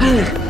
Hello,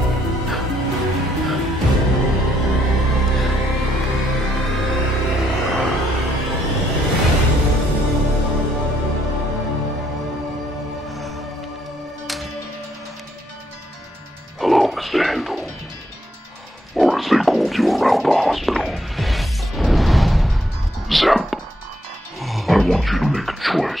you make a choice.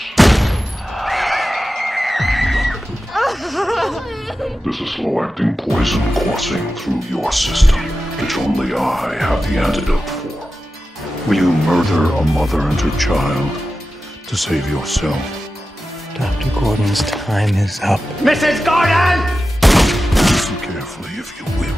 There's a slow-acting poison coursing through your system, which only I have the antidote for. Will you murder a mother and her child to save yourself? Dr. Gordon's time is up. Mrs. Gordon! Listen carefully, if you will.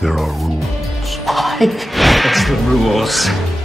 There are rules. It's the rules.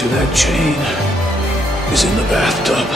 To that chain is in the bathtub.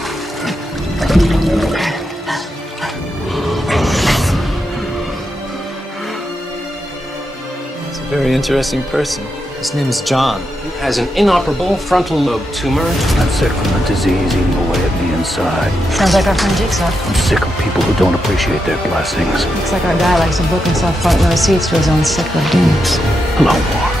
He's a very interesting person. His name is John. He has an inoperable frontal lobe tumor. I'm sick from the disease eating away at me inside. Sounds like our friend Jigsaw. I'm sick of people who don't appreciate their blessings. Looks like our guy likes to book himself front row seats to his own cycle of dooms. Hello, Mark.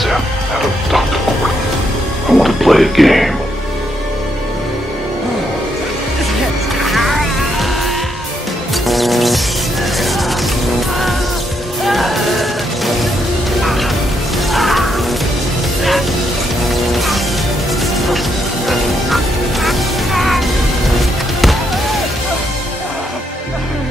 Zep, Adam, Dr. Gordon. I want to play a game.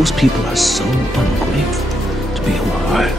Most people are so ungrateful to be alive.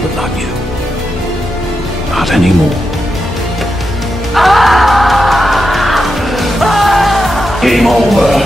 But not you. Not anymore. Game over.